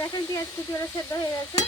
দেখেন পেঁয়াজ কুচি ওরা সেদ্ধ হয়ে গেছে।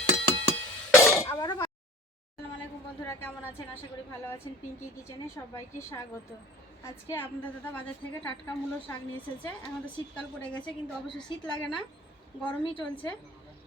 আবারও আসসালামু বন্ধুরা, কেমন আছেন? আশা করি ভালো আছেন। পিঙ্কি কিচেনে সবাইকে স্বাগত। আজকে আপনাদের দাদা বাজার থেকে টাটকা মূলো শাক নিয়ে এসেছে। এখন তো শীতকাল পড়ে গেছে, কিন্তু অবশ্য শীত লাগে না, গরমই চলছে।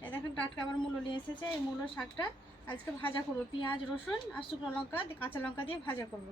এই দেখেন, টাটকা আমার মূলো নিয়ে এসেছে। এই মূলো শাকটা আজকে ভাজা করব। পেঁয়াজ, রসুন আর শুকনো লঙ্কা কাঁচা লঙ্কা দিয়ে ভাজা করব।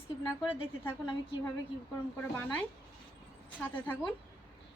স্কিপ না করে দেখতে থাকুন, আমি কীভাবে কী করে বানাই। সাথে থাকুন।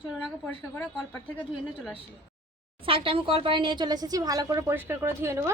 চলুন আগে পরিষ্কার করে কলপাট থেকে ধুয়ে নিয়ে চলে আসি। শাকটা আমি কলপাড়ে নিয়ে চলে এসেছি, ভালো করে পরিষ্কার করে ধুয়ে নেব।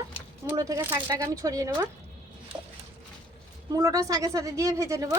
মূলো থেকে শাকটাকে আমি ছড়িয়ে নেব। মূলোটা শাকের সাথে দিয়ে ভেজে নেব।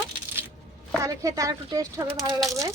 তাহলে খেতে আর একটু টেস্ট হবে, ভালো লাগবে।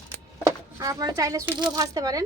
আর আপনারা চাইলে শুধুও ভাজতে পারেন।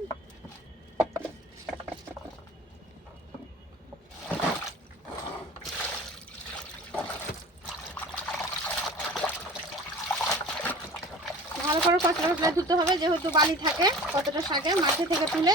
ভালো করে কচলা ধুতে হবে, যেহেতু বালি থাকে কতটা শাকে মাঠে থেকে তুলে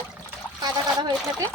কাদা কাদা হয়ে থাকে।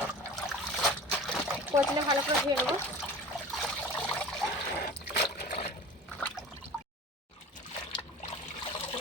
কচলে ভালো করে ধুয়ে নেব।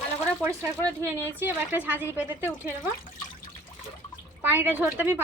ভালো করে পরিষ্কার করে ধুয়ে নিয়েছি। এবার একটা ঝাঁঝরি পেতেতে উঠিয়ে নেব। পানিটা ঝরতে আমি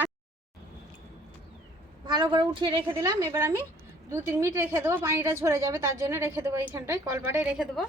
ভালো করে উঠিয়ে রেখে দিলাম। এবার আমি দু তিন মিনিট রেখে দেবো। পানিটা ঝরে যাবে, তার জন্য রেখে দেবো এইখানটায়, কলপাটে রেখে দেবো।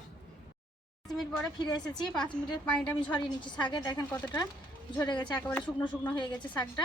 পাঁচ মিনিট পরে ফিরে এসেছি। পাঁচ মিনিটের পানিটা আমি ঝরিয়ে নিচ্ছি শাকে দেখেন কতটা ঝরে গেছে, একেবারে শুকনো শুকনো হয়ে গেছে শাকটা।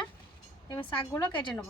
এবার শাকগুলো কেটে নেব।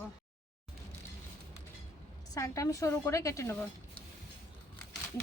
শাকটা আমি সরু করে কেটে নেব।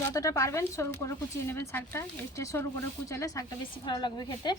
যতটা পারবেন সরু করে কুচিয়ে নেবেন শাকটা। এটা সরু করে কুচালে শাকটা বেশি ভালো লাগবে খেতে।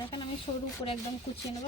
দেখেন আমি সরু করে একদম কুচিয়ে নেব।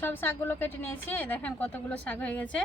সব শাকগুলো কেটে নিয়েছি। দেখেন কতগুলো শাক হয়ে গেছে।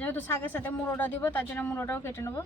যেহেতু শাকের সাথে মুড়োটা দিব, তার জন্য মুড়োটাও কেটে নেব।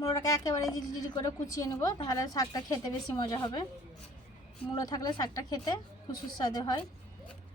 মুড়োটাকে একেবারে জিরি করে কুচিয়ে নেব, তাহলে শাকটা খেতে বেশি মজা হবে। মূলো থাকলে শাকটা খেতে খুব সুস্বাদু হয়।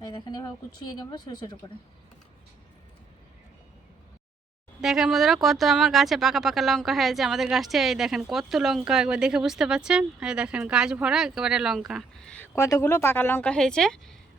এই দেখেন এভাবে কুচিয়ে নেব ছোটো ছোটো করে। দেখেন বন্ধুরা, কত আমার গাছে পাকা পাকা লঙ্কা হয়েছে আমাদের গাছটা এই দেখেন কত লঙ্কা, একবার দেখে বুঝতে পারছেন এই দেখেন, গাছ ভরা একেবারে লঙ্কা। কতগুলো পাকা লঙ্কা হয়েছে?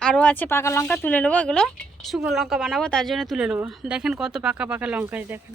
আরও আছে পাকা লঙ্কা, তুলে নেব এগুলো। শুকনো লঙ্কা বানাবো, তার জন্য তুলে নেব। দেখেন কত পাকা পাকা লঙ্কা দেখেন।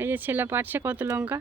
এই যে ছেলে পারছে কত লঙ্কা।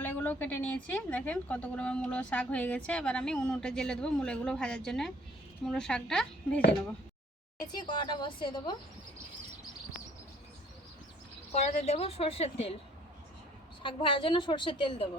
মূলেগুলোও কেটে নিয়েছি। দেখেন কতগুলো মূলো শাক হয়ে গেছে। এবার আমি উনুনটা জেলে দেবো, মূলেগুলো ভাজার জন্য মূলো শাকটা ভেজে নেব। ভেজেছি কড়াটা বসিয়ে দেবো। কড়াতে দেবো সর্ষের তেল। শাক ভাজার জন্য সর্ষের তেল দেবো।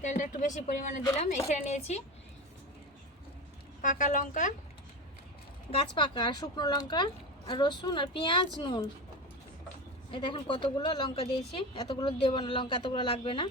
তেলটা একটু বেশি পরিমাণে দিলাম। এখানে নিয়েছি পাকা লঙ্কা, গাছ পাকা, আর শুকনো লঙ্কা, আর রসুন, আর পেঁয়াজ, নুন। এই দেখুন কতগুলো? লঙ্কা দিয়েছি। এতগুলো দেব না, লঙ্কা এতগুলো লাগবে না।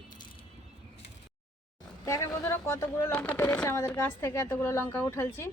দেখেন বন্ধুরা, কতগুলো লঙ্কা পেরেছে আমাদের গাছ থেকে, এতগুলো লঙ্কা উঠালছি।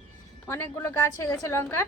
অনেকগুলো গাছ হয়ে গেছে লঙ্কার।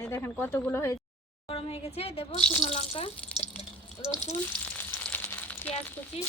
এই দেখেন কতগুলো হয়েছে। গরম হয়ে গেছে দেবো শুকনো লঙ্কা, রসুন, পেঁয়াজ কুচি।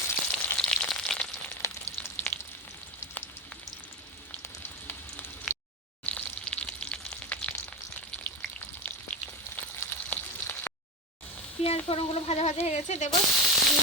পেঁয়াজ ফোড়নগুলো ভাজা ভাজা হয়ে গেছে, দেবো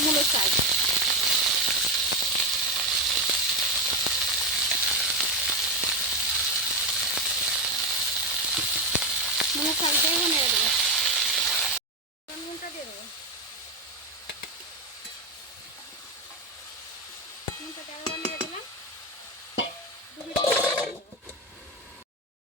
মূলের শাক মূলের শাক দিয়ে দিয়ে দেবো।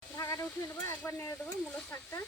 ঢাকাটা উঠিয়ে নেব, একবার নেড়ে দেবো মূলের শাকটা।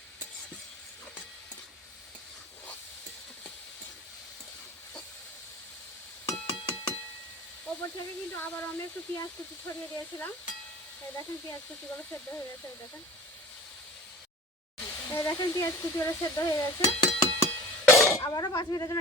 ওপর থেকে কিন্তু আবার আমি একটু পেঁয়াজ কুচি ছড়িয়ে দিয়েছিলাম। এই দেখেন পেঁয়াজ কুচিগুলো সেদ্ধ হয়ে গেছে দেখেন। এই দেখেন পেঁয়াজ কুচিগুলো সেদ্ধ হয়ে গেছে। আবারও পাঁচ মিনিটের জন্য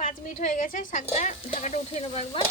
পাঁচ মিনিট হয়ে গেছে, শাকটা ঢাকাটা উঠিয়ে নেব একবার।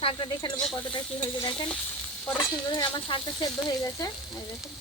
শাকটা দেখে নেব কতটা কী হয়েছে, দেখেন। কত সুন্দর হয়ে আমার শাকটা সেদ্ধ হয়ে গেছে। এই দেখেন।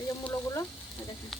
এই যে মূলোগুলো দেখেন।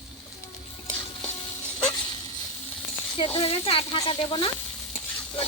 সেদ্ধ হয়ে গেছে, আর ঢাকা দেবো না।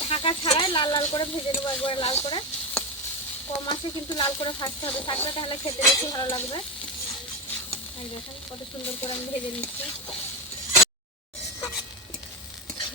ঢাকা ছাড়াই লাল লাল করে ভেজে নেব একবারে লাল করে। কম আছে কিন্তু লাল করে ভাজতে হবে। শাকটা তাহলে খেতে বেশি ভালো লাগবে। দেখেন, কত সুন্দর করে আমি ভেজে নিচ্ছি।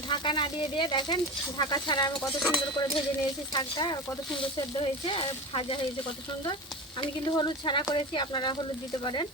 ঢাকা না দিয়ে দিয়ে দেখেন, ঢাকা ছাড়া আমি কত সুন্দর করে ভেজে নিয়েছি শাকটা, আর কত সুন্দর সেদ্ধ হয়েছে, আর ভাজা হয়েছে কত সুন্দর। আমি কিন্তু হলুদ ছাড়া করেছি, আপনারা হলুদ দিতে পারেন।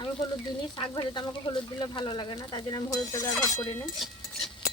আমি হলুদ দিইনি, শাক ভাজাতে আমাকে হলুদ দিলে ভালো লাগে না, তার জন্য আমি হলুদটা ব্যবহার করি না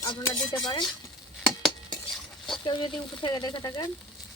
আপনারা দিতে পারেন। কেউ যদি উপর থেকে দেখে থাকেন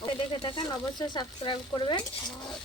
ওকে দেখে থাকেন, অবশ্যই সাবস্ক্রাইব করবেন।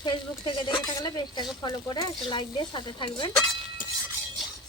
ফেসবুক থেকে দেখে থাকলে পেজটাকে ফলো করে একটা লাইক দিয়ে সাথে থাকবেন।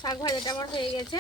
শাক ভাজাটা আমার হয়ে গেছে।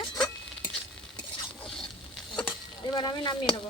এবার আমি নামিয়ে নেব।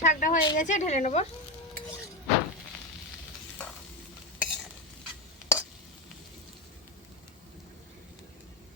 শাকটা হয়ে গেছে, ঢেলে নেব।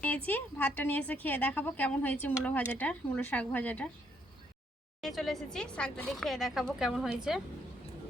নিয়েছি, ভাতটা নিয়ে এসে খেয়ে দেখাবো কেমন হয়েছে মূলো ভাজাটা, মূলো শাক ভাজাটা। নিয়ে চলে এসেছি। শাকটা দেখে দেখাবো কেমন হয়েছে।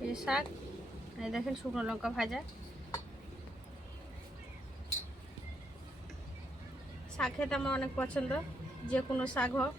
এই শাক, এই দেখেন শুকনো লঙ্কা ভাজা। শাক খেতে আমার অনেক পছন্দ, যে কোনো শাক হোক।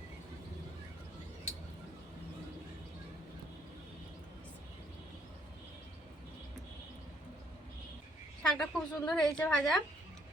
শাকটা খুব সুন্দর হয়েছে ভাজা।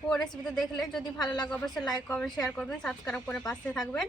পুরো রেসিপিটা দেখলে যদি ভালো লাগে, অবশ্যই লাইক কমেন্ট শেয়ার করবেন সাবস্ক্রাইব করে পাশে থাকবেন।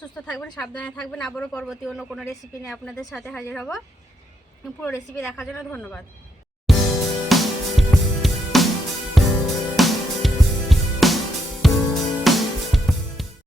সুস্থ থাকবেন, সাবধানে থাকবেন। আবারও পরবর্তী অন্য কোনো রেসিপি নিয়ে আপনাদের সাথে হাজির হব। পুরো রেসিপি দেখার জন্য ধন্যবাদ।